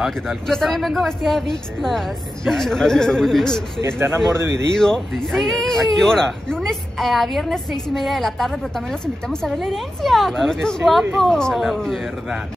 Ah, ¿qué tal? Yo está? también vengo vestida de VIX Plus. Gracias, estás muy VIX. Está en amor dividido. Sí. ¿A qué hora? Lunes eh, a viernes, seis y media de la tarde, pero también los invitamos a ver la herencia Claro con estos sí, guapos. No se la pierdan.